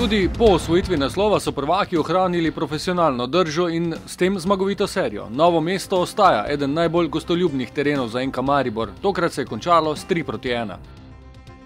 Tudi po osvojitvi naslova so prvaki ohranili profesionalno držo in s tem zmagovito serijo. Novo mesto ostaja eden najbolj gostoljubnih terenov za NK Maribor. Tokrat se je končalo s 3 proti 1.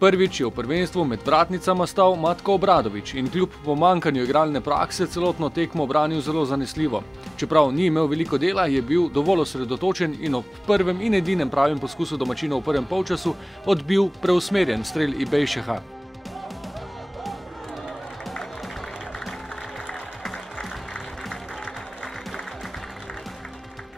Prvič je v prvenstvu med vratnicama stal Matko Obradovič in kljub pomankanju igralne prakse celotno tekmo branil zelo zanesljivo. Čeprav ni imel veliko dela, je bil dovolj osredotočen in ob prvem in edinem pravem poskusu domačinov v prvem polčasu odbil preusmerjen strel Ibejšeha.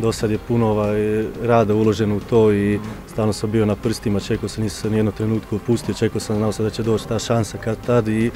Do sad je puno ovaj, rada uloženo u to i stalno sam bio na prstima, čekao sam, nisam nijedno trenutku opustio, čekao sam, znao sam da će doći ta šansa kad tad i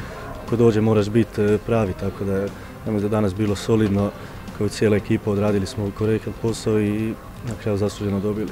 ako dođe moraš biti e, pravi, tako da nam je danas bilo solidno, kao i cijela ekipa, odradili smo korektan posao i na kraju zasluženo dobili.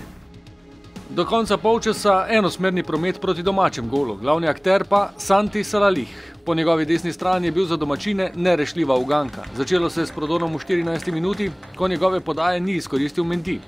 Do konca polčasa enosmerni promet proti domačem golu, glavni akter pa Santi Salalih. Po njegovi desni strani je bil za domačine nerešljiva uganka. Začelo se je s prodorom v 14 minuti, ko njegove podaje ni izkoristil Mendi.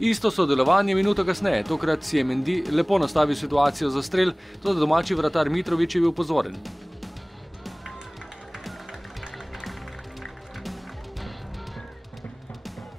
Isto sodelovanje minuto kasneje, tokrat si je Mendi lepo nastavil situacijo za strel, tudi domači vratar Mitrovič je bil pozoren.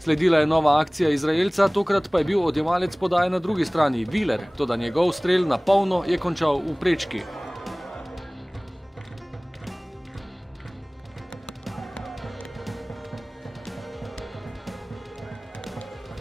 Sledila je nova akcija Izraelca, tokrat pa je bil odjemalec podaje na drugi strani, Viler, toda njegov strel na polno je končal v prečki.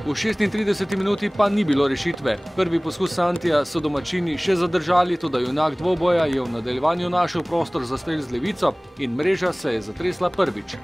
V 36 minuti pa ni bilo rešitve. Prvi poskus Santija so domačini še zadržali, tudi junak dvoboja je v nadaljevanju našel prostor za strel z levico in mreža se je zatresla prvič.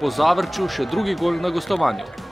Po zavrču še drugi gol na gostovanju.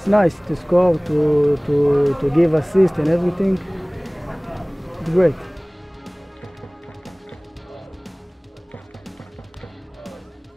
It's nice to score, to, to, to give assist and everything. It's great.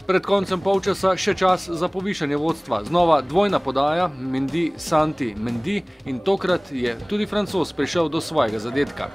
Pred koncem polčasa še čas za povišanje vodstva. Znova dvojna podaja, Mendi, Santi, Mendi in tokrat je tudi francos prišel do svojega zadetka.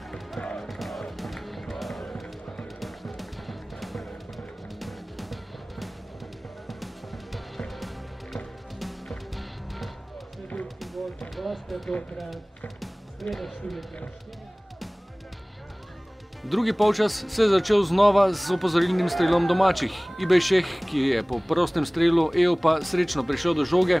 Drugi polčas se je začel znova z opozorilnim strelom domačih. Ibejšeh, ki je po prostem strelu EU pa srečno prišel do žoge,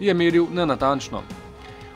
je meril nenatančno.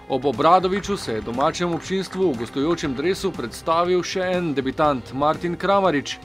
Ob Obradoviču se je domačem občinstvu v gostujočem dresu predstavil še en debitant Martin Kramarič.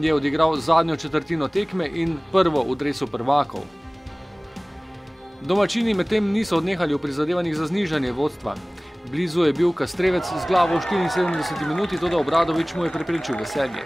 Je odigral zadnjo četrtino tekme in prvo v dresu prvakov. Domačini medtem niso odnehali v prizadevanjih za znižanje vodstva. Blizu je bil Kastrevec z glavo v 74 minuti, tudi Obradovič mu je preprečil veselje.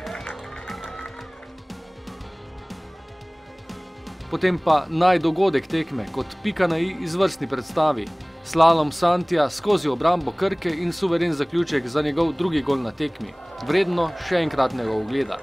Potem pa naj dogodek tekme, kot pika na i izvrstni predstavi. Slalom Santija skozi obrambo Krke in suveren zaključek za njegov drugi gol na tekmi. Vredno še enkratnega ogleda.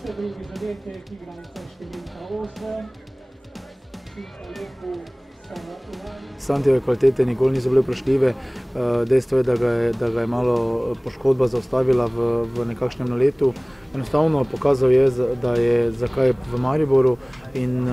Še drugi zadetek, igranica številka 8. Pika lepo Santijeve kvalitete nikoli niso bile vprašljive. Dejstvo je, da ga je, da ga je malo poškodba zaustavila v, v nekakšnem naletu. Enostavno pokazal je, da je zakaj je v Mariboru in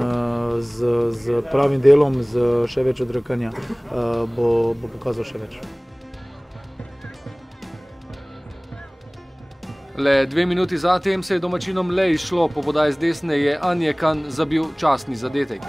z, z pravim delom, z še več odrekanja bo, bo pokazal še več. Le dve minuti zatem se je domačinom le išlo, po podaj z desne je Anjekan zabil častni zadetek.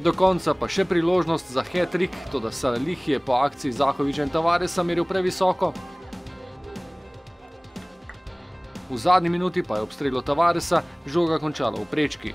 Do konca pa še priložnost za hat-trick, toda Salalih je po akciji Zahoviča in Tavaresa meril previsoko. V zadnji minuti pa je ob strelu Tavaresa žoga končala v prečki.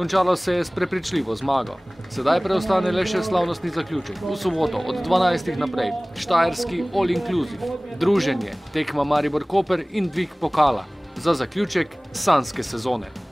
Končalo se je s prepričljivo zmago. Sedaj preostane le še slavnostni zaključek. V soboto od 12. naprej Štajerski All Inclusive, druženje, tekma Maribor Koper in dvig pokala. Za zaključek sanske sezone.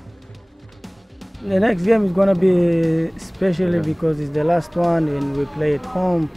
The next game is going to be especially because it's the last one and we play at home.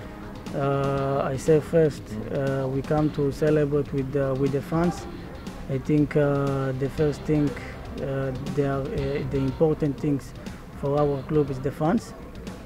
Uh, I say first, uh, we come to celebrate with the, with the fans. I think uh, the first thing, uh, they are, uh, the important things for our club is the fans.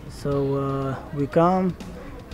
So uh, we come.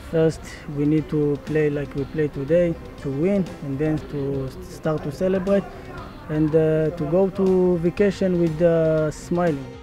First, we need to play like we play today to win, and then to start to celebrate, and to go to vacation with smiling.